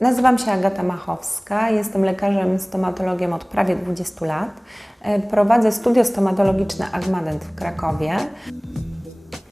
Nazywam się Agata Machowska, jestem lekarzem stomatologiem od prawie 20 lat. E, Prowadzę studio stomatologiczne Agmadent w Krakowie.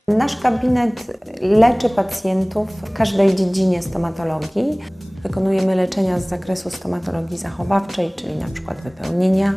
Nasz gabinet leczy pacjentów w każdej dziedzinie stomatologii. Wykonujemy leczenia z zakresu stomatologii zachowawczej, czyli na przykład wypełnienia,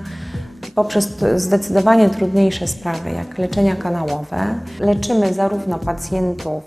poprzez zdecydowanie trudniejsze sprawy, jak leczenia kanałowe. Leczymy zarówno pacjentów,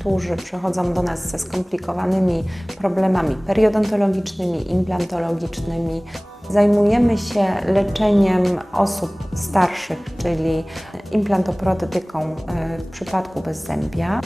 którzy przychodzą do nas ze skomplikowanymi problemami periodontologicznymi, implantologicznymi. Zajmujemy się leczeniem osób starszych, czyli implantoprotetyką e, w przypadku bezzębia.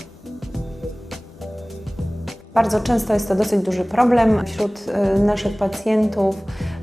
Bardzo często jest to dosyć duży problem wśród e, naszych pacjentów,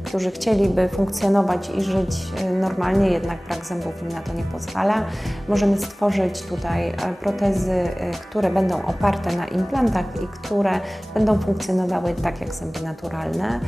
którzy chcieliby funkcjonować i żyć e, normalnie, jednak brak zębów im na to nie pozwala. Możemy stworzyć tutaj e, protezy, e, które będą oparte na implantach i które będą funkcjonowały tak jak zęby naturalne.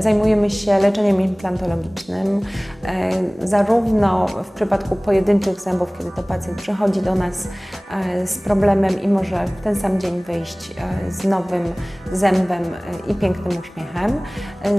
Zajmujemy się leczeniem implantologicznym, e, zarówno w przypadku pojedynczych zębów, kiedy to pacjent przychodzi do nas e, z problemem i może w ten sam dzień wyjść e, z nowym zębem i pięknym uśmiechem.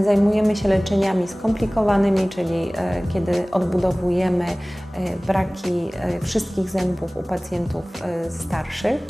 Zajmujemy się leczeniami skomplikowanymi, czyli kiedy odbudowujemy braki wszystkich zębów u pacjentów starszych.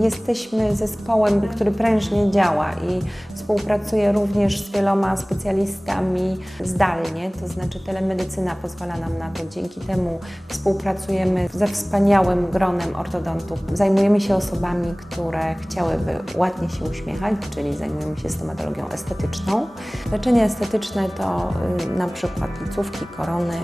Jesteśmy zespołem, który prężnie działa i współpracuje również z wieloma specjalistami zdalnie, to znaczy telemedycyna pozwala nam na to. Dzięki temu współpracujemy ze wspaniałym gronem ortodontów. Zajmujemy się osobami, które chciałyby ładnie się uśmiechać, czyli zajmujemy się stomatologią estetyczną. Leczenie estetyczne to y, na przykład licówki, korony,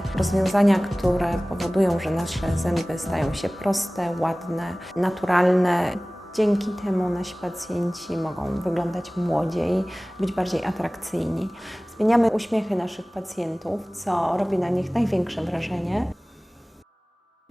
rozwiązania, które powodują, że nasze zęby stają się proste, ładne, naturalne. Dzięki temu nasi pacjenci mogą wyglądać młodziej, być bardziej atrakcyjni. Zmieniamy uśmiechy naszych pacjentów, co robi na nich największe wrażenie.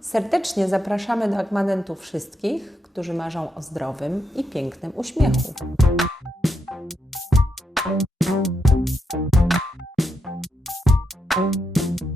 Serdecznie zapraszamy do Agmadentu wszystkich, którzy marzą o zdrowym i pięknym uśmiechu.